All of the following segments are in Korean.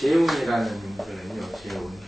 재운이라는 거는요, 재운.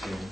재운.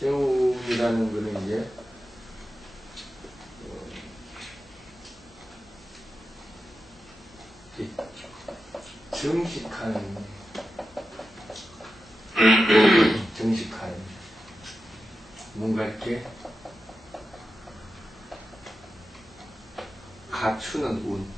재운이라는 거는 이제, 어, 이렇게 정식한, 정식한, 뭔가 이렇게 갖추는 운.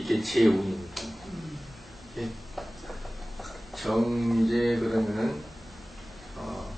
이게 제 운입니다. 예. 정제 그러면은 어,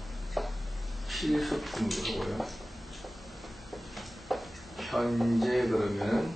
필수품이고요. 현재 그러면은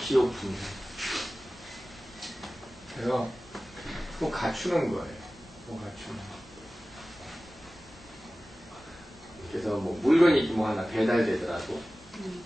기호품. 그래서 뭐 갖추는 거예요. 뭐 갖추는 거. 그래서 뭐 물건이 뭐 하나 배달되더라도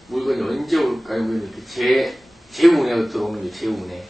물건이 언제 올까요? 이렇게 제, 제 운에 들어오는 게 제 운에.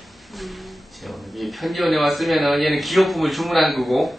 제운에. 이 편지 운에 왔으면은 얘는 기호품을 주문한 거고,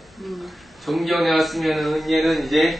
정지 운에 왔으면은 얘는 이제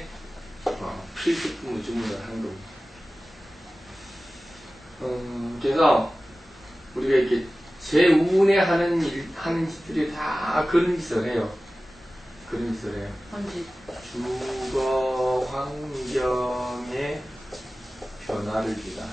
어, 필수품을 주문을 한 겁니다. 음, 그래서 우리가 이렇게 제 운에 하는 일, 하는 짓들이 다 그런 짓을 해요. 짓을 해요. 헌집. 주거 환경의 변화를 주다.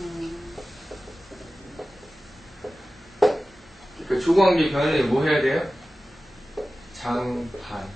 음, 그러니까 주거 환경 변화를 뭐 해야 돼요? 장판,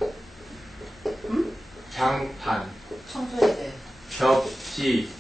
음? 장판, 청소해야 돼. 벽지,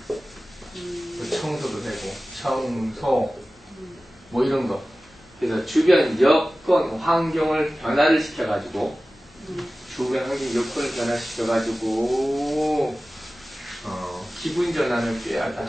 음, 뭐 청소도 되고, 청소, 음, 뭐 이런 거. 그래서 주변 여건, 환경을 변화를 시켜가지고, 음, 주변 환경 여건을 변화시켜가지고, 어, 기분 전환을 꾀하다.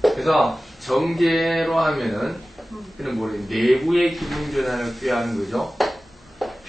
그래서 정제로 하면은 음. 그는 뭐래 내부의 기분 전환을 꾀하는 거죠.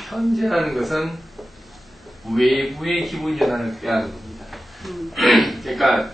편제라는 것은 외부의 기분 전환을 꾀하는 겁니다. 음, 그러니까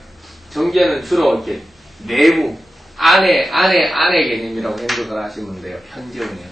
정제는 주로 이렇게 내부 안에 안에 안의 개념이라고 생각을 하시면 돼요. 편제운에는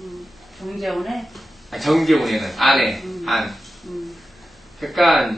음. 정재훈의 아, 정제운에는 안에 음. 안. 음, 그러니까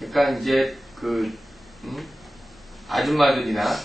그러니까 이제 그 음? 아줌마들이나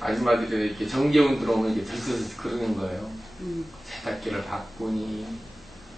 아줌마들이 이렇게 정제운 들어오면 이제 들썩 그러는 거예요. 음, 세탁기를 바꾸니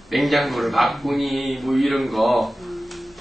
냉장고를 바꾸니 뭐 이런 거 음,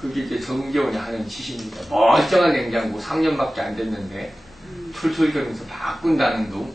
그게 이제 정재원이 하는 짓입니다. 멀쩡한 냉장고 3년밖에 안 됐는데 거리면서 바꾼다는 둥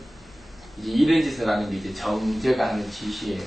이제 이런 짓을 하는 게 이제 정제가 하는 짓이에요.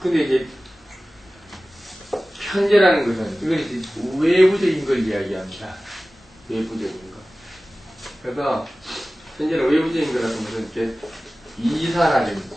근데 이제 편제라는 것은 이건 이제 외부적인 걸 이야기합니다. 외부적인 거. 그래서 편제는 외부적인 거라서 무슨 이렇게 이사라든지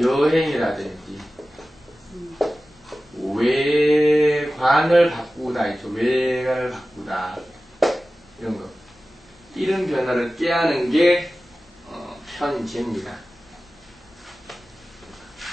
여행이라든지 음, 외관을 바꾸다 있죠. 외관을 바꾸다 이런 거 이런 변화를 꾀하는 게 어, 편제입니다.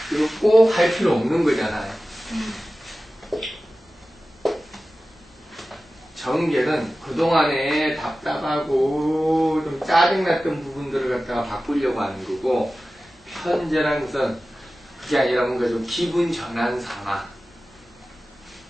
그리고 꼭 할 필요 없는 거잖아요. 정계는 그동안에 답답하고 좀 짜증났던 부분들을 갖다가 바꾸려고 하는 거고 편제라는 것은 그게 아니라 뭔가 좀 기분 전환 삼아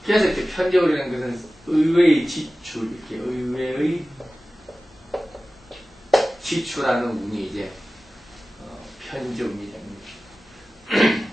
그래서 이렇게 편제오리라는 것은 의외의 지출 이렇게 의외의 지출하는 운이 이제 어, 편제운이 됩니다.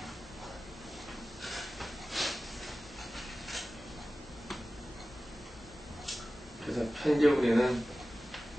그래서 편제운에는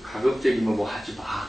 가급적이면 뭐 하지 마.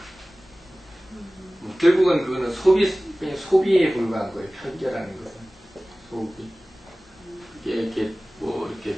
뭐 결국은 그거는 소비, 소비에 불과한 거예요. 편제라는 것은. 소비. 그게 이렇게, 뭐, 이렇게,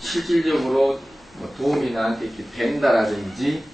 실질적으로 뭐 도움이 나한테 이렇게 된다라든지,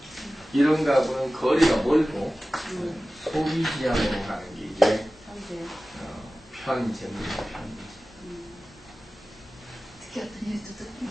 이런 거하고는 거리가 멀고, 음, 소비 지향으로 가는 게 이제. 어, 편제입니다, 편제. 음, 특히 어떤 일도 듣고.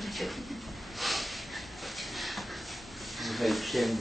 무사히 피했네.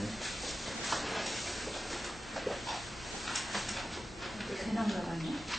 괜한 가방이야?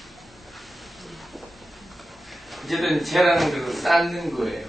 어쨌든 재라는 것은 쌓는 거예요.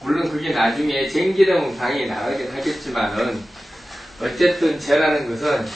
물론 그게 나중에 쟁기되면 당연히 나가긴 하겠지만은 어쨌든 재라는 것은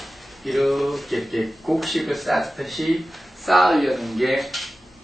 이렇게, 이렇게 곡식을 쌓듯이 쌓으려는 게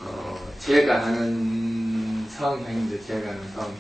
어, 제가 하는 성향인데 제가 하는 성향.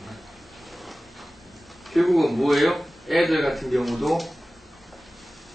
결국은 뭐예요? 애들 같은 경우도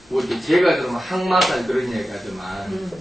뭐 이렇게 제가 그러면 항마살 그런 얘기 하지만 음.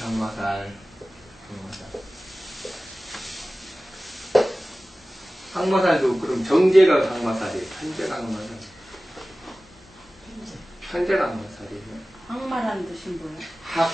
항마살, 항마살. 항마살도 그럼 정제가 항마살이에요. 편제가 항마살. 편제가 항마살이에요. 항마라는 뜻이 뭐야? 학,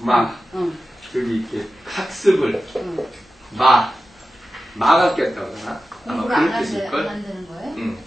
마, 응, 여기 이렇게 학습을 응. 마, 마가 꼈다고 그러나? 아마 공부를 안 뜻일걸? 안 한다는 거예요? 응.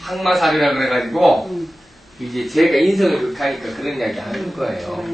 항마살이라 그래가지고, 응. 이제 제가 인성을 극하니까 그런 이야기 하는 제가 거예요.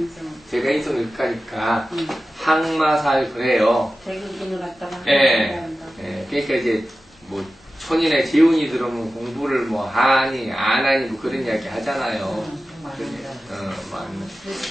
제가 인성을 극하니까, 응. 항마살 그래요. 대국인을 갖다가 예. 예, 그러니까 이제, 뭐, 촌인의 재운이 들어오면 공부를 뭐 하니, 안 하니, 뭐 그런 이야기 하잖아요. 거야. 이야기. 어. 그래서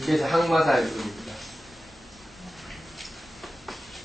그게 그래서 항마살 그럽니다.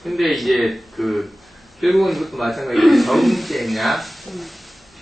근데 이제 그 결국은 그것도 마찬가지로 정제냐 응.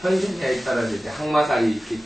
현실냐에 따라서 이제 항마살이 이렇게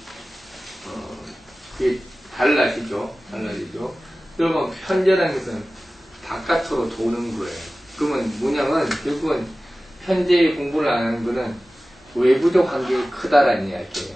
어 그게 달라지죠. 달라지죠. 그러면 편제라는 것은 바깥으로 도는 거예요. 그러면 뭐냐면 결국은 현재 공부를 안 하는 거는 외부적 환경이 크다라는 이야기예요.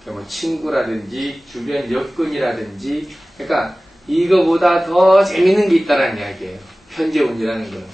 그러니까 뭐 친구라든지 주변 여건이라든지 그러니까 이거보다 더 재밌는 게 있다라는 이야기예요. 현재 운이라는 거는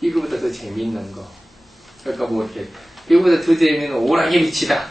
이거보다 더 재밌는 거. 그러니까 뭐 이렇게 이거보다 더 재밌는 오락에 미치다.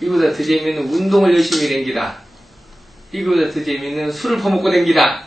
이거보다 더 재밌는 운동을 열심히 댕기다. 이거보다 더 재밌는 술을 퍼먹고 댕기다.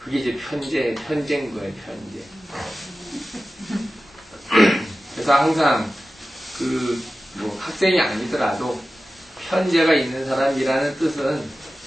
그게 이제 편제, 편제인 거예요, 편제. 그래서 항상 그, 뭐, 학생이 아니더라도 편제가 있는 사람이라는 뜻은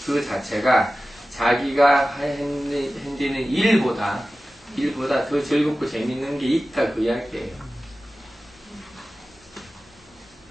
그 자체가 자기가 한- 현재는 일보다, 일보다 더 즐겁고 재밌는 게 있다, 그 이야기예요.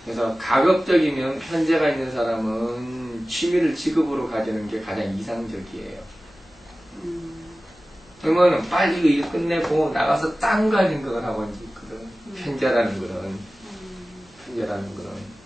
그래서 가급적이면 편제가 있는 사람은 취미를 직업으로 가지는 게 가장 이상적이에요. 음. 그러면은 빨리 이거 일 끝내고 나가서 딴 거 하는 걸 하고 있거 든. 편제라는 거는. 편제라는 거는.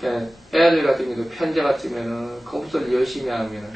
그러니까 애들 같은 경우도 편제 같으면은 컴퓨터를 열심히 하면은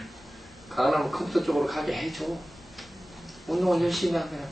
강남은 컴퓨터 쪽으로 가게 해줘. 운동을 열심히 하면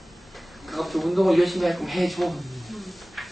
가급적 운동을 열심히 할 거면 해줘.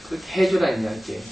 그렇게 해주라는 이야기예요.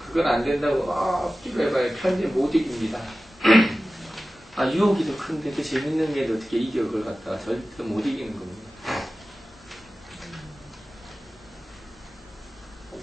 그건 안 된다고 아 필요해봐야 편제 못 이깁니다. 아 유혹이 더 큰데 그 재밌는 게 어떻게 이겨 그걸 갖다가 절대 못 이기는 겁니다.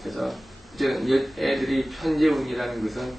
그래서 이제 애들이 편제운이라는 것은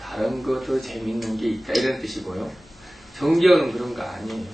다른 거더 재밌는 게 있다 이런 뜻이고요. 정계운은 그런 거 아니에요.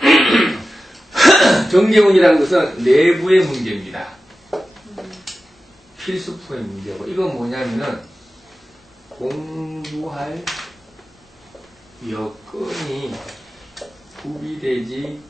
정계운이라는 것은 내부의 문제입니다. 필수품의 문제고 이건 뭐냐면은 공부할 여건이 구비되지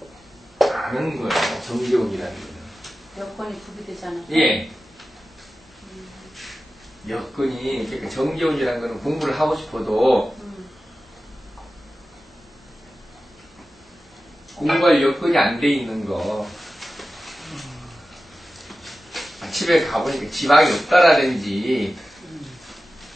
않은 거예요. 정계운이라는 거는. 여건이 구비되잖아. 예. 여건이, 그러니까 정겨운이라는 거는 공부를 하고 싶어도 음. 공부할 여건이 안 돼 있는 거. 아, 집에 가보니까 지방이 없다라든지,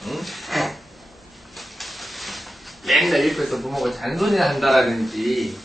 응? 맨날 옆에서 부모가 잔소리를 한다라든지,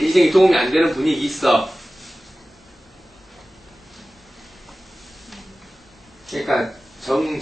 인생에 도움이 안 되는 분위기 있어. 그러니까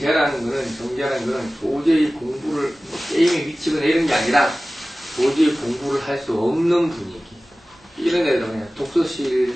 정제라는 거는 정제라는 거는 도저히 공부를 뭐 게임에 미치거나 이런 게 아니라 도저히 공부를 할 수 없는 분위기. 이런 애들 그냥 독서실을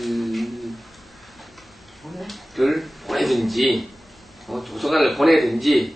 보내든지 어, 도서관을 보내든지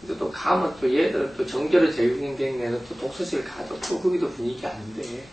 근데 또 가면 또 얘들은 또 정제로 적용된 애는 또 독서실 가도 또 거기도 분위기 아닌데.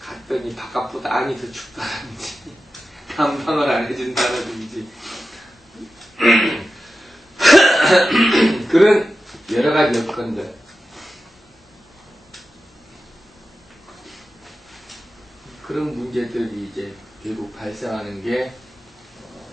갔더니 바깥보다 안이 더 춥다든지 감방을 안 해준다라든지 그런 여러 가지 여건들 그런 문제들이 이제 결국 발생하는 게 어,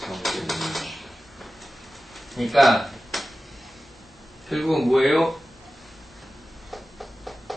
정제입니다. 그러니까 결국은 뭐예요?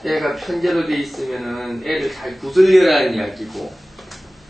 애가 편제로 돼 있으면은 애를 잘 구슬려라는 이야기고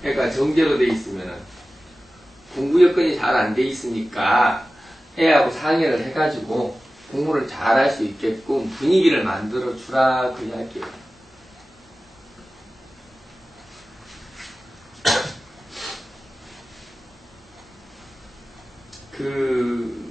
애가 정제로 돼 있으면은 공부 여건이 잘 안 돼 있으니까 애하고 상의를 해가지고 공부를 잘 할 수 있게끔 분위기를 만들어 주라 그 이야기예요. 그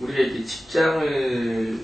우리가 이렇게 직장을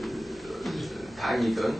다니든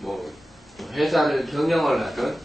뭐 회사를 경영을 하든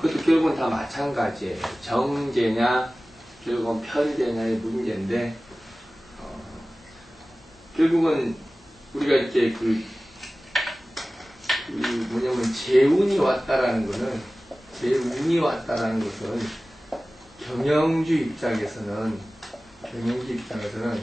그것도 결국은 다 마찬가지예요. 정제냐 결국은 편제냐의 문제인데 어, 결국은 우리가 이제 그, 그 뭐냐면 재운이 왔다라는 거는 재운이 왔다라는 것은 경영주 입장에서는 경영주 입장에서는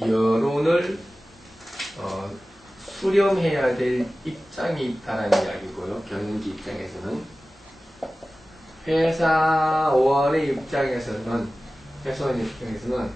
여론을 어, 수렴해야 될 입장이 있다라는 이야기고요. 경영주 입장에서는 회사원의 입장에서는 회사원 입장에서는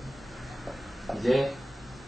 이제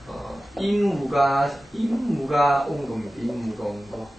어, 임무가 임무가 온 겁니다. 임무가 온 거.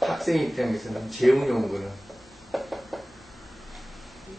학생 입장에서는 재운이 온 거는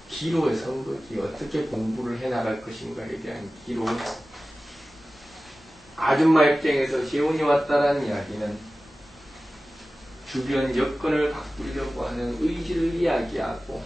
기로에 선 거지 어떻게 공부를 해 나갈 것인가에 대한 기로. 아줌마 입장에서 재운이 왔다라는 이야기는 주변 여건을 바꾸려고 하는 의지를 이야기하고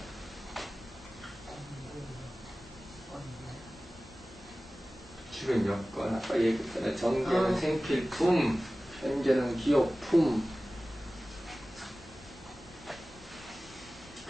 주변 여건 아까 얘기했잖아요. 정제는 어. 생필품, 현재는 기업품.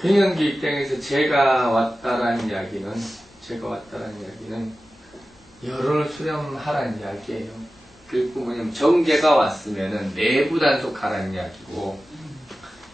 경영기 입장에서 제가 왔다라는 이야기는 제가 왔다라는 이야기는 여론을 수렴하라는 이야기예요. 그리고 뭐냐면 정제가 왔으면은 내부 단속하라는 이야기고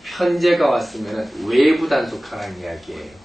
편제가 왔으면은 외부 단속하라는 이야기예요.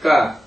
그러니까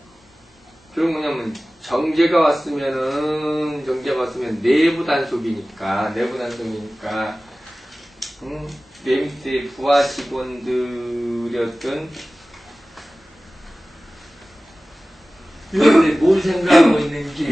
그런 뭐냐면 정제가 왔으면은 정제가 왔으면 내부 단속이니까 내부 단속이니까 음, 내 밑에 부하 직원들이었던 이런데 뭘 생각하고 있는지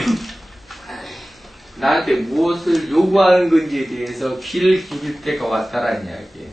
나한테 무엇을 요구하는 건지에 대해서 귀를 기울일 때가 왔다라는 이야기예요.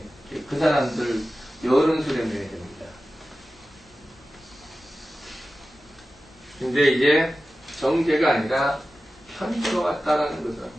그 사람들 여론 수렴해야 됩니다. 근데 이제 정제가 아니라 편제가 왔다라는 것은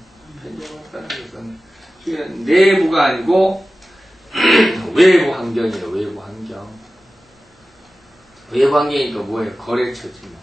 편제가 왔다는 것은 내부가 아니고 외부 환경이에요. 외부 환경. 외부 환경이니까 뭐예요? 거래처지 뭐.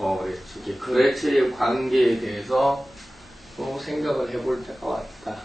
거래처. 이게 거래처의 관계에 대해서 또 생각을 해볼 때가 왔다.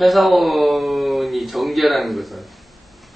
회사원이 정제라는 것은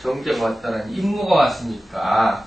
정제가 왔다는 임무가 왔으니까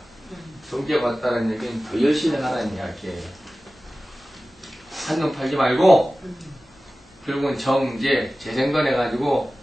정제가 왔다는 얘기는 더 열심히 하라는 이야기예요. 한눈 팔지 말고 결국은 정제, 재생건해가지고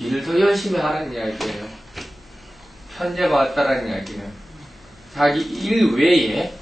일을 더 열심히 하라는 이야기예요. 편제가 왔다라는 이야기는 자기 일 외에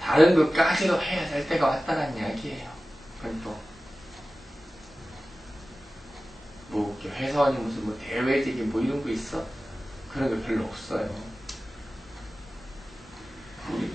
다른 것까지도 해야 될 때가 왔다는 이야기예요. 그건 또, 뭐, 회사원이 무슨 뭐 대외적인 뭐 이런 거 있어? 그런 거 별로 없어요. 우리,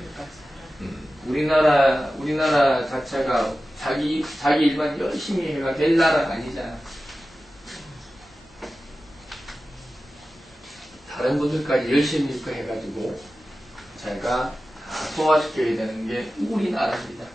음, 우리나라, 우리나라 자체가 자기, 자기 일만 열심히 해가 될 나라가 아니잖아. 다른 분들까지 열심히 해가지고 자기가 다 소화시켜야 되는 게 우리나라입니다.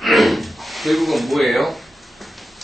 결국은 뭐예요?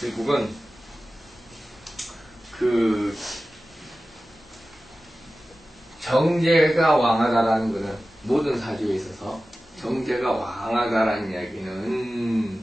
결국은 그 정제가 왕하다라는 것은 모든 사주에 있어서 정제가 왕하다라는 이야기는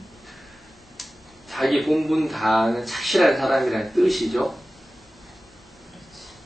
자기 본분 다하는 착실한 사람이라는 뜻이죠.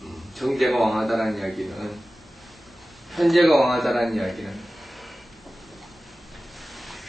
음, 정제가 왕하다라는 이야기는 현재가 왕하다라는 이야기는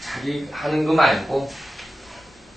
자기 하는 거 말고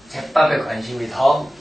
제밥에 관심이 더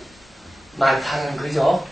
많다는 거죠.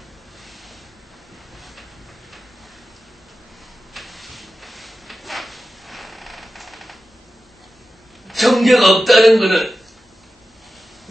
정제가 없다는 거는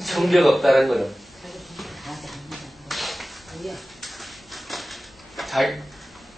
정제가 없다는 거는 자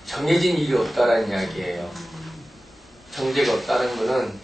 정해진 일이 없다는 이야기예요. 정제가 없다는 거는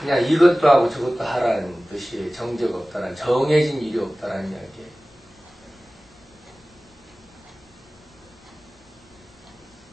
그냥 이것도 하고 저것도 하라는 뜻이 정적 없다라는 정해진 일이 없다라는 이야기예요.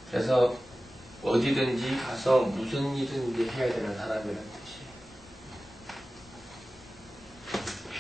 그래서 어디든지 가서 무슨 일든지 해야 되는 사람이라는 뜻이에요.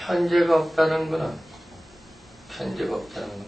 편제가 없다는 거는 편제가 없다는 거는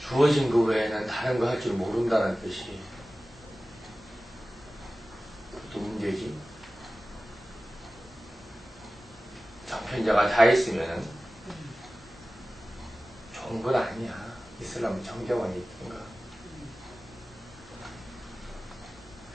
주어진 그 외에는 다른 거 할 줄 모른다는 뜻이에요. 그것도 문제지. 정편자가 다 있으면은 좋은 건 아니야. 있으려면 정자만 있던가.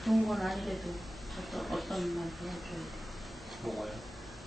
좋은 건 아니래도 어떤, 어떤 말 보여줘야 돼. 뭐가요?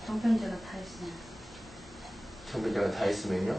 정편제가 다 있으면. 정편자가 다 있으면요.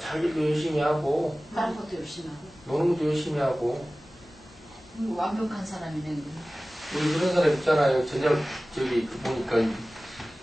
자기도 열심히 하고, 다른 것도 열심히 하고. 노는 것도 열심히 하고, 음, 완벽한 사람이네. 우리 그런 사람 있잖아요. 저녁, 저기, 그 보니까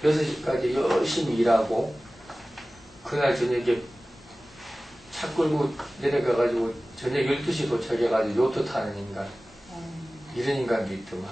6시까지 열심히 일하고, 그날 저녁에 차 끌고 내려가가지고, 저녁 12시 도착해가지고 요트 타는 인간. 어, 이런 인간도 있더만.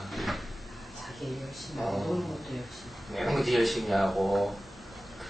자기 일 열심히 하고, 어. 노는 것도 열심히 것도 열심히 하고,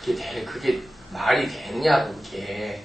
그게 돼, 그게 말이 되냐고, 그게.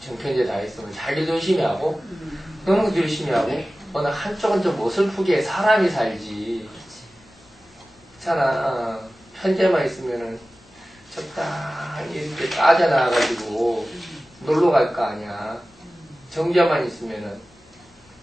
정편제 다 있으면 자기도 열심히 하고, 음, 노는 것도 열심히 하고, 어느 한쪽은 좀 어설프게 사람이 살지. 있잖아. 편제만 있으면은 적당히 이렇게 빠져나와가지고 놀러 갈 거 아니야. 정자만 있으면은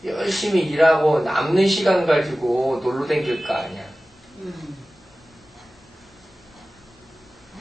열심히 일하고 남는 시간 가지고 놀러 댕길 거 아니야. 음.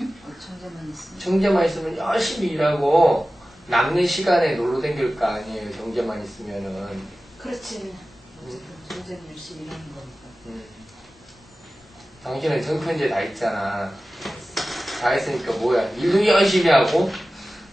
응? 어, 정제만 있으면. 정제만 있으면 열심히 일하고 남는 시간에 놀러 댕길 거 아니에요. 정제만 있으면은. 그렇지. 어쨌든 정제는 열심히 일하는 거니까. 음. 당신은 정편제 다 있잖아. 다 했으니까 뭐야. 일도 열심히 하고,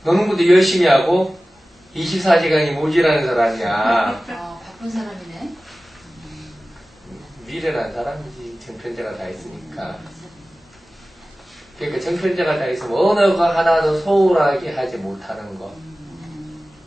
노는 것도 열심히 하고, 24시간이 모자라는 사람이야. 아, 바쁜 사람이네. 미련한 사람이지. 정편제가 다 있으니까. 그러니까 정편제가 다 있으면 어느 거 하나도 소홀하게 하지 못하는 거.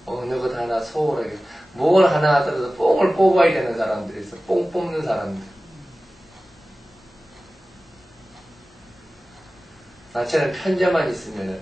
어느 것 하나 소홀하게. 뭘 하나 하더라도 뽕을 뽑아야 되는 사람들이 있어. 뽕 뽑는 사람들. 나처럼 편제만 있으면은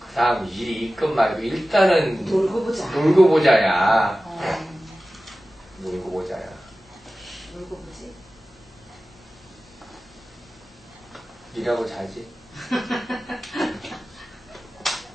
그 다음 일이 있건 말고 일단은 놀고 보자. 놀고 보자야. 어, 놀고 보자야. 놀고 보지. 일하고 자지.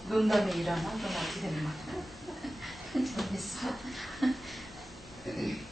논 다음에 일하나? 그럼 어떻게 되는 거야? 재밌어.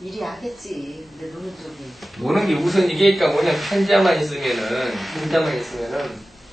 일이 하겠지. 근데 노는 쪽이. 노는 게 우선 이게 그러니까 뭐냐 편자만 있으면은 편자만 있으면은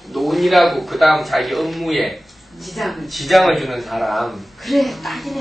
논이라고 그 다음 자기 업무에 지장을. 지장을 주는 사람 그래, 딱이네.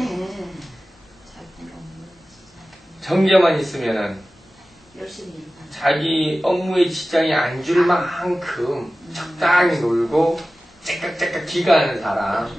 자기 업무. 정자만 있으면은 열심히. 자기 업무에 지장이 안 줄 만큼 적당히 놀고 째깍째깍 기가하는 사람.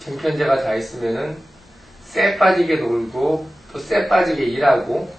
정편제가 다 있으면은 쎄 빠지게 놀고 또쎄 빠지게 일하고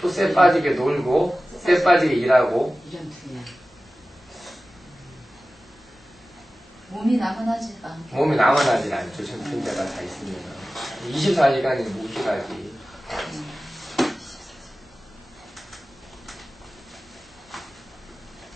또쎄 빠지게 놀고 쎄 빠지게 일하고. 몸이 남아나지 않게. 몸이 남아나질 않죠. 정편제가 다 있으면 24시간이 무시하지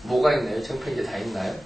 뭐가 있나요? 정편제 다 있나요?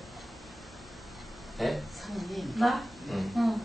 네? 사모님. 나? 응. 응.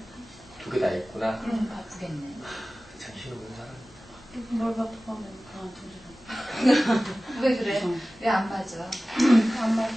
두 개 다 있구나 그럼 바쁘겠네. 참 힘없는 사람 뭘 바쁘면 그만 두지. 왜 그래? 왜 안 맞아? 안 맞아.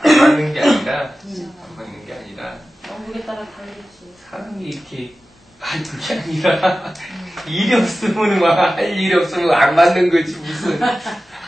안 맞는 게 아니라 음. 안 맞는 게 아니라 업무에 따라 다르지. 사람이 이렇게 하는 게 아니라 일이 없으면 막 할 일이 없으면 안 맞는 거지 무슨.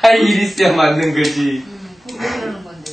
할일 있어야 맞는 거지. 음, 그거 왜 그러는 건데,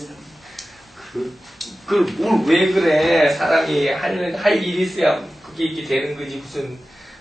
그럼? 그, 뭘왜 그래? 사람이 할, 할 일이 있어야 그게 이렇게 되는 거지 무슨.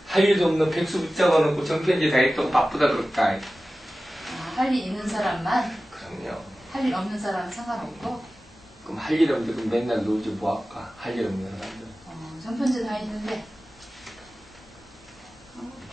할 일도 없는 백수 붙잡아놓고 정편지 다 했다고 바쁘다 그럴까 아, 할 일 있는 사람만, 그럼요. 할 일 없는 사람은 상관없고, 그럼 할 일 없는데 그럼 맨날 놀지 뭐 할까? 할 일 없는 사람들. 어, 전편제 다 있는데,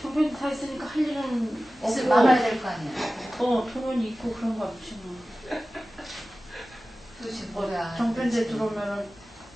정편제 다 있으니까 할 일은 없고. 많아야 될 거 아니야. 어, 돈은 있고 그런 거 없지 뭐. 도대체 뭐 뭐야. 정편제 들어오면은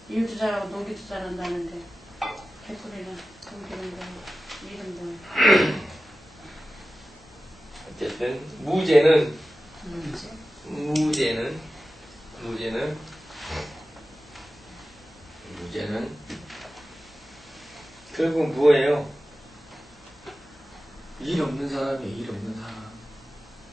일도 잘하고 놀기도 잘한다는데 개꿀이는 공기름도 이름도 어쨌든 무죄는 문제. 무죄는 무죄는 무죄는 결국 뭐예요? 일 없는 사람이에요. 일 없는 사람.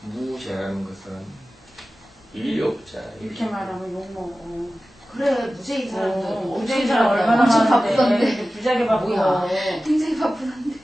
무죄라는 것은 일이 없잖아요. 이렇게 말하면 욕먹어 그래, 무죄인 사람도. 어, 무죄인 무죄인 사람 얼마나 엄청 많은데 바쁘던데. 부자게 바쁘고 뭐야. 굉장히 바쁘던데.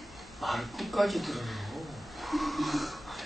말 끝까지 들어요.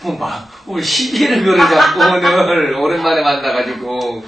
뭐, 막, 오늘 시비를 걸어 자꾸 오늘 오랜만에 만나가지고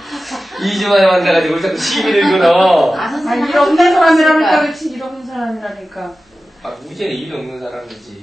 2주 만에 만나가지고 자꾸 시비를 걸어. 아니 사람 일 없는 사람이라니까. 그렇지 일 없는 사람이라니까 아, 무죄는 일 없는 사람이지.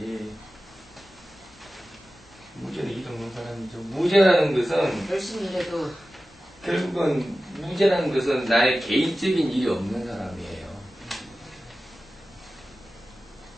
없는 사람이죠. 무죄라는 것은, 열심히 일해도 결국은, 무죄라는 것은 나의 개인적인 일이 없는 사람이에요.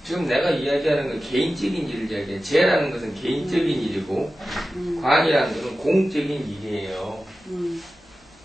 지금 내가 이야기하는 건 개인적인 일을 이야기해. 죄라는 것은 개인적인 일이고, 음, 관이라는 것은 공적인 일이에요. 음,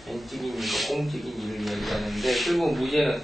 개인적인 일과 공적인 일을 이야기하는데, 결국 무죄는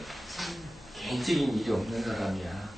개인적인 일이 없는 사람이야.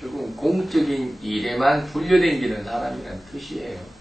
결국 공적인 일에만 불려댕기는 사람이라는 뜻이에요.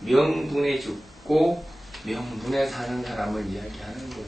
명분에 죽고 명분에 사는 사람을 이야기하는 거예요.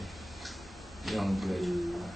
명분에 죽고. 음,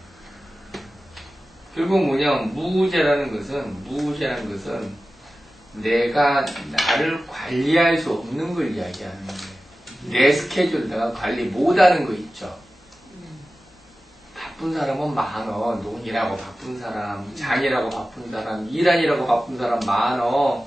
결국 뭐냐, 무죄라는 것은, 무죄라는 것은 내가 나를 관리할 수 없는 걸 이야기하는 거예요. 내 스케줄 내가 관리 못하는 거 있죠. 바쁜 사람은 많어. 논이라고 바쁜 사람, 장이라고 바쁜 사람, 일하니라고 바쁜 사람 많어.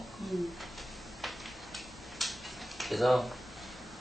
음. 그래서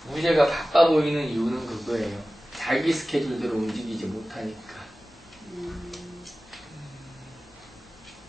무죄가 바빠 보이는 이유는 그거예요. 자기 스케줄대로 움직이지 못하니까.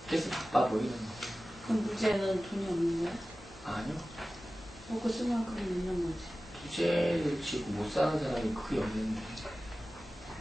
그래서 바빠 보이는 거예요. 그럼 무죄는 돈이 없는 거야? 아니요. 먹고 쓸 만큼 있는 거지 무죄를 지고 못 사는 사람이 거의 없는데.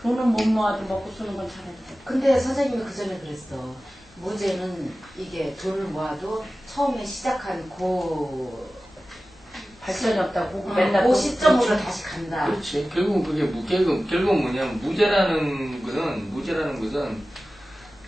돈은 못 모아도 먹고 쓰는 건 잘하지 근데 선생님이 그 전에 그랬어. 무죄는 이게 돈을 모아도 처음에 시작한 고, 발전이 없다고 어, 맨날 그 돈- 시점으로 다시 간다. 그렇지. 결국은 그게 무, 결국, 결국은 뭐냐면, 무죄라는 것은, 무죄라는 것은,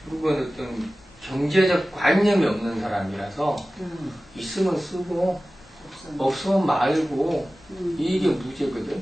결국은 어떤 경제적 관념이 없는 사람이라서, 음, 있으면 쓰고, 없었는데. 없으면 말고, 음. 이게 무죄거든.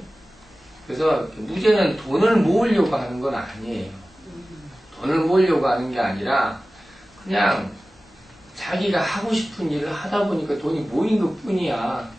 그래서 무죄는 돈을 모으려고 하는 건 아니에요. 음, 돈을 모으려고 하는 게 아니라, 그냥 자기가 하고 싶은 일을 하다 보니까 돈이 모인 것 뿐이야.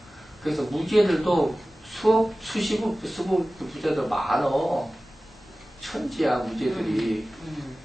그래서 무죄들도 수억, 수십억, 수억 부자들 많어. 천지야, 무죄들이. 음.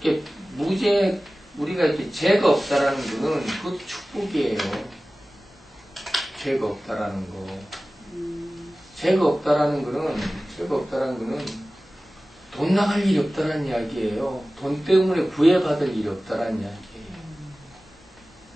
이게 무죄, 우리가 이렇게 죄가 없다라는 거는 그것도 축복이에요. 죄가 없다라는 거. 음. 죄가 없다라는 거는, 죄가 없다라는 거는 돈 나갈 일이 없다라는 이야기예요. 돈 때문에 구애받을 일이 없다라는 이야기예요.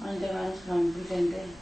아니 내가 아는 사람이 무죄인데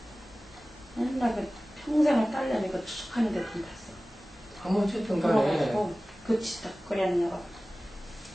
맨날 그 평생을 딸려니까 추적하는 데 돈다 써. 아무 어쨌든 간에, 그래가지고 그 하는 애가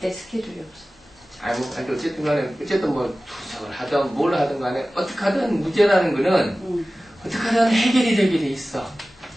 내 스케줄이 없어. 아니, 뭐, 아니, 어쨌든 간에, 어쨌든 뭐, 투석을 하든 뭘 하든 간에, 어떻게 하든 무죄라는 거는, 응. 어떻게 하든 해결이 되게 돼 있어.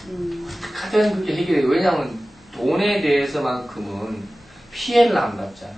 음. 어떻게 하든 그게 해결이 돼. 왜냐면, 돈에 대해서만큼은 피해를 안 받잖아.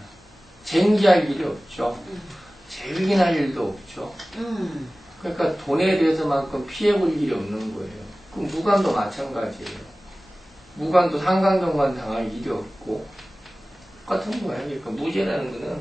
쟁기할 일이 없죠. 재기할 일도 없죠. 음. 그러니까 돈에 대해서만큼 피해 볼 일이 없는 거예요. 그럼 무관도 마찬가지예요. 무관도 상강경관 당할 일이 없고, 똑같은 거예요. 그러니까 무죄라는 거는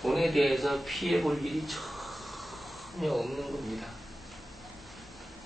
돈에 대해서 피해 볼 일이 전혀 없는 겁니다.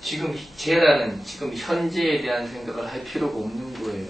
지금 죄라는 지금 현재에 대한 생각을 할 필요가 없는 거예요.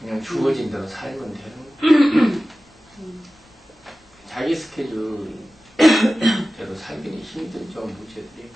그냥 주어진 대로 살면 되는 거예요. 자기 스케줄 대로 살기는 힘들죠, 무죄들이.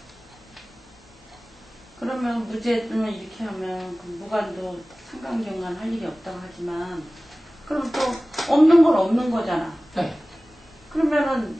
그러면 무죄는 이렇게 하면 그 무관도 상관경관 할 일이 없다고 하지만 그럼 또 없는 건 없는 거잖아. 네. 그러면은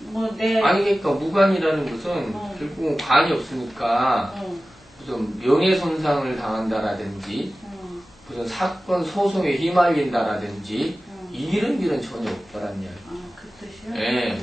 뭐내 아니, 그러니까 무관이라는 것은 어. 결국은 관이 없으니까 어, 무슨 명예손상을 당한다라든지 어, 무슨 사건 소송에 휘말린다라든지 어. 이런 일은 전혀 없다라는 이야기. 아, 그 뜻이야? 예.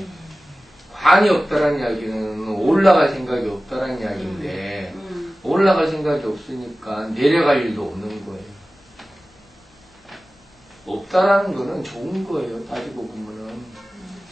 관이 없다라는 이야기는 올라갈 생각이 없다라는 이야기인데 음, 올라갈 생각이 없으니까 내려갈 일도 없는 거예요. 없다라는 거는 좋은 거예요. 따지고 보면은.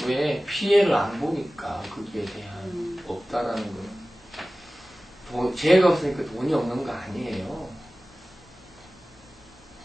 왜? 피해를 안 보니까, 거기에 대한. 음. 없다라는 거는. 돈, 죄가 없으니까 돈이 없는 거 아니에요.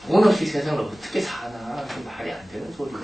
돈 없이 세상을 어떻게 사나. 그 말이 안 되는 소리고.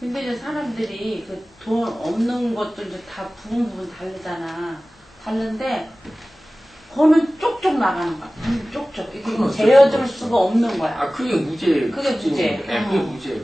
근데 이제 사람들이 그 돈 없는 것도 이제 다 부분 부분 다르잖아. 다른데, 그거는 쪽쪽 나가는 거야. 음, 쪽쪽. 이게 재어줄 수가 없는 거야. 아, 그게 무죄예요. 그게 무죄. 네, 그게 어. 무죄예요.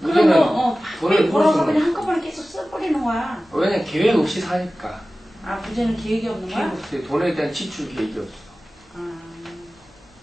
그러면, 무죄는 어, 돈을 벌어서 그냥 한꺼번에 계속 써버리는 거야. 왜냐면 계획 없이 사니까. 아, 문제는 계획이 없는 거야? 없이 돈에 대한 지출 계획이 없어.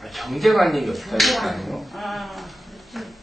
아, 아, 경제관념이 없다니까요. 아.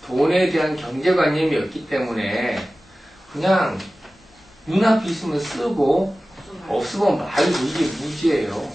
돈에 대한 경제관념이 없기 때문에 그냥 눈앞에 있으면 쓰고 없으면 말고 이게 무지예요.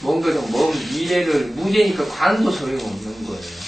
뭔가 좀먼 미래를 무죄니까 관도 소용없는 거예요.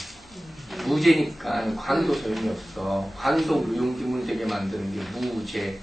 무죄니까 관도 소용이 없어. 관도 무용지물 되게 만드는 게 무죄.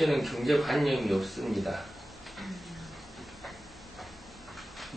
무죄는 경제관념이 없습니다.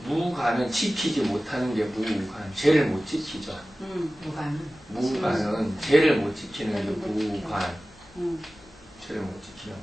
무관은 지키지 못하는 게 무관. 죄를 못 지키죠. 응, 무관은 무관은 죄를 못 지키는 게 무관. 응. 죄를 못 지키는 거.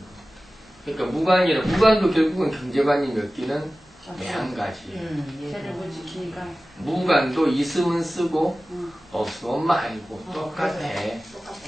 그러니까 무관이라 무관도 결국은 경제관념이 없기는 매한 가지. 음, 예. 죄를 못 지키니까. 무관도 있으면 쓰고 응. 없으면 말고 어, 똑같아. 똑같아요. 똑같아.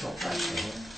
똑같아.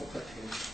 똑같아요.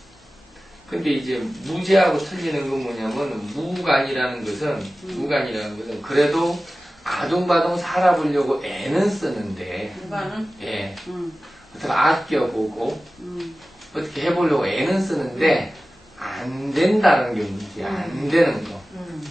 근데 이제 무죄하고 틀리는 건 뭐냐면 무관이라는 것은 무관이라는 것은 그래도 아둥바둥 살아보려고 애는 쓰는데 무관은? 예. 응, 어떻게 아껴보고 응. 어떻게 해보려고 애는 쓰는데 안 된다는 게 문제야 안 되는 거. 음,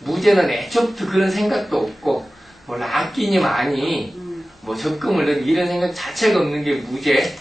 무죄는 애초부터 그런 생각도 없고 뭘 아끼니 많이 응, 뭐 적금을 넣는 이런 생각 자체가 없는 게 무죄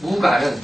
무관은 응,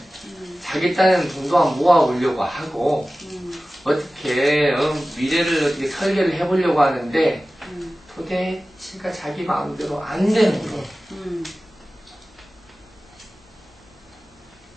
자기 딴에는 돈도 안 모아보려고 하고 응, 어떻게 어, 미래를 어떻게 설계를 해보려고 하는데 응, 도대체가 자기 마음대로 안 되는 거 응.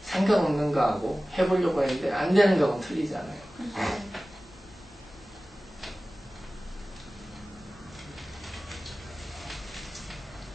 생각 없는 거하고 해보려고 했는데 안 되는 거하고는 틀리잖아요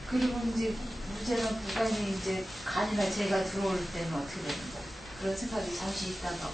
그리고 이제 무죄나 부관이 이제 간이나 죄가 들어올 때는 어떻게 되는 거야? 그런 생각이 잠시 있다가.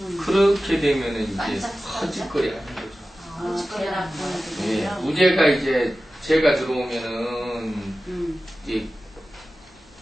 응. 그렇게 되면은 이제 반짝, 허짓거리 하는 거죠. 아. 부관이 예, 되면. 무죄가 이제 제가 들어오면은 응, 이제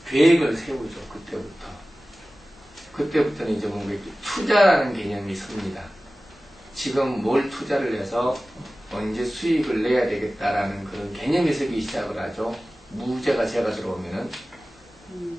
계획을 세우죠 그때부터. 그때부터는 이제 뭔가 이렇게 투자라는 개념이 섭니다. 지금 뭘 투자를 해서 언제 수익을 내야 되겠다라는 그런 개념이 서기 시작을 하죠. 무죄가 제가 들어오면은. 응,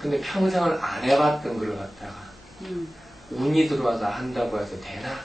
근데 평생을 안 해봤던 걸 갖다가 응. 운이 들어와서 한다고 해서 되나?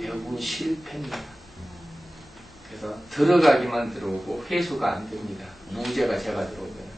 대부분 실패입니다. 그래서 들어가기만 들어오고 회수가 안 됩니다. 무죄가 제가 들어오면.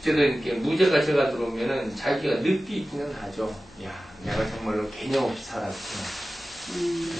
어쨌든 이렇게 무죄가 제가 들어오면은 자기가 느끼기는 하죠. 야, 내가 정말로 개념 없이 살았구나. 음,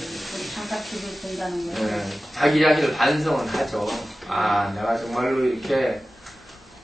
장착해줄 된다는 거야. 네, 자기 자신을 반성은 하죠. 아, 내가 정말로 이렇게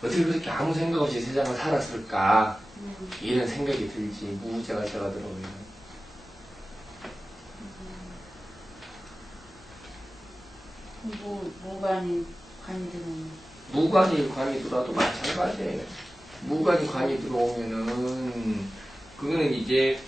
어떻게 그렇게 아무 생각 없이 세상을 살았을까. 이런 생각이 들지, 무죄가 제가 들어오면. 무, 무관이 관이 되는 무관이 관이 들어와도 마찬가지예요. 무관이 관이 들어오면은, 그거는 이제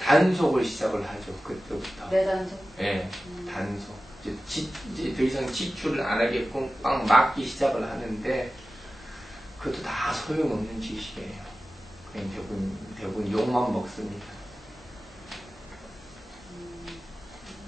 단속을 시작을 하죠, 그때부터. 내단속. 예, 단속. 이제, 지, 이제 더 이상 지출을 안 하게끔 꽉 막기 시작을 하는데, 그것도 다 소용없는 짓이에요. 그냥 대부분, 대부분 욕만 먹습니다.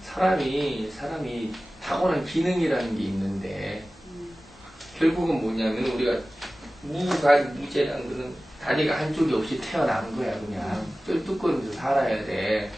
사람이, 사람이 타고난 기능이라는 게 있는데, 결국은 뭐냐면 우리가 무관, 무죄라는 거는 다리가 한쪽이 없이 태어난 거야, 그냥. 쩔뚝거리면서 살아야 돼.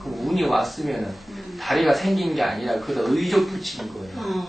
그럼 운이 왔으면은 다리가 생긴 게 아니라 그다 의적 붙인 거예요.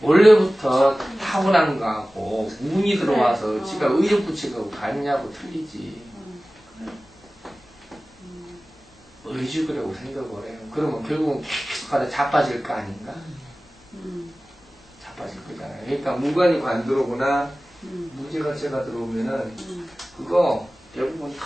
원래부터 타고난 거하고 운이 들어와서 그래. 어. 지가 의적 붙인 거하고 같냐고 틀리지. 의식이라고 생각을 해요. 그러면 결국은 계속 하다 자빠질 거 아닌가? 음, 자빠질 거잖아요. 그러니까 무관이 관들어오거나 음, 무지가 제가 들어오면은 음. 그거 대부분 다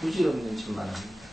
부질없는 짓만 합니다.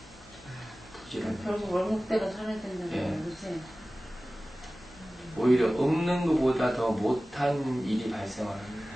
부질없는. 결국 월목대가 살아야 된다는 예. 그치? 오히려 없는 것보다 더 못한 일이 발생을 합니다.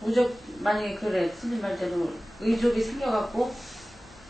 무적, 만약에 그래, 스님 말대로 의족이 생겨갖고,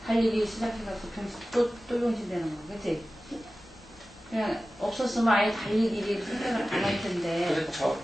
달리기 시작해갖고, 병신, 또, 또 병신되는 거, 그치? 그냥, 없었으면 아예 달리기를 생각을 안 할 텐데, 그렇죠.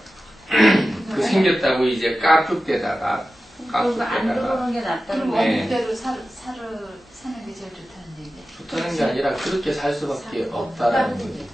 그 생겼다고 이제 안 깍둑대다가 들어오는 게 낫다는 그럼. 네. 원대로 살, 살을 사는 게 제일 좋다는 얘기. 좋다는 게 아니라 그렇게 살 수밖에 사- 없다라는 거죠. 얘기.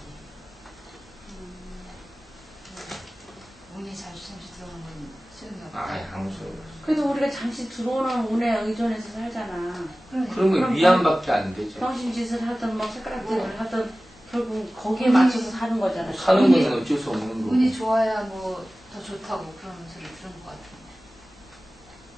운이 잠시 잠시 들어오는 건 소용이 없다. 아, 아무 소용 없어. 그래도 우리가 잠시 들어오는 운에 의존해서 살잖아. 그런 건 그럼 위안밖에 안 되죠. 병신짓을 하든, 뭐, 색깔짓을 하든, 결국 거기에 맞춰서 사는 거잖아. 사는 것은 어쩔 수 없는 거고. 운이 좋아야 뭐 더 좋다고 그런 소리 들은 것 같은데.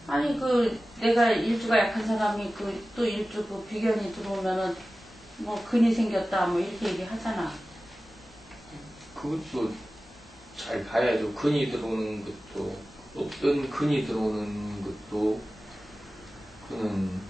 아니 그 내가 일주가 약한 사람이 그 또 일주 그 비견이 들어오면은 뭐 근이 생겼다 뭐 이렇게 얘기하잖아. 그것도 잘 봐야죠. 근이 들어오는 것도 없던 근이 들어오는 것도 그는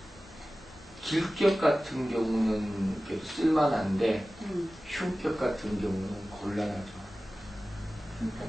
길격 같은 경우는 그래도 쓸만한데 음. 흉격 같은 경우는 곤란하죠.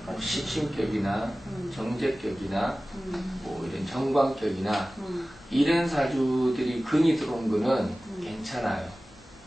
뭐 식신격이나 음. 정제격이나 음. 뭐 이런 정광격이나 음. 이런 사주들이 근이 들어온 거는 음. 괜찮아요.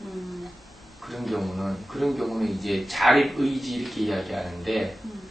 음. 그런 경우는 그런 경우는 이제 자립 의지 이렇게 이야기하는데 음.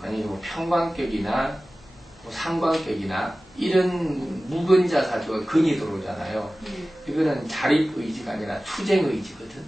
만약에 뭐 평광격이나 뭐 상광격이나 이런 무근자 사주가 근이 들어오잖아요. 음. 이거는 자립 의지가 아니라 투쟁 의지거든.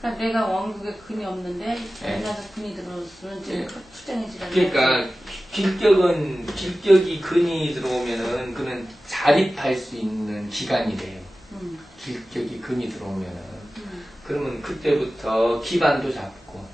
그러니까 내가 왕국에 근이 없는데 네. 만나서 근이 들어오면 지금 네. 투쟁해지라. 그러니까 길격은 길격이 근이 들어오면은 그는 자립할 수 있는 기간이 돼요. 음. 길격이 근이 들어오면은 음. 그러면 그때부터 기반도 잡고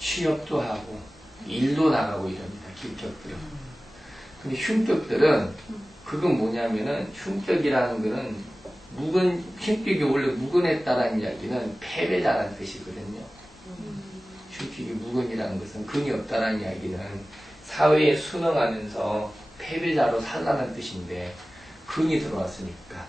취업도 하고 일도 나가고 이럽니다. 길격들은. 근데 흉격들은 그건 뭐냐면은 흉격이라는 거는 묵은 흉격이 원래 묵은했다라는 이야기는 패배자라는 뜻이거든요. 흉격이 묵은이라는 것은 근이 없다라는 이야기는 사회에 순응하면서 패배자로 살라는 뜻인데 근이 들어왔으니까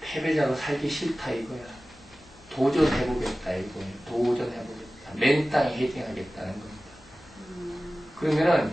패배자로 살기 싫다 이거야. 도전해보겠다 이거예요. 도전해보겠다. 맨땅에 헤딩하겠다는 겁니다. 그러면은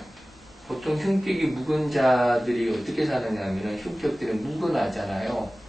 보통 흉격이 묵은 자들이 어떻게 사느냐 하면은 흉격들이 묵은하잖아요.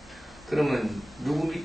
그러면 누구 밑에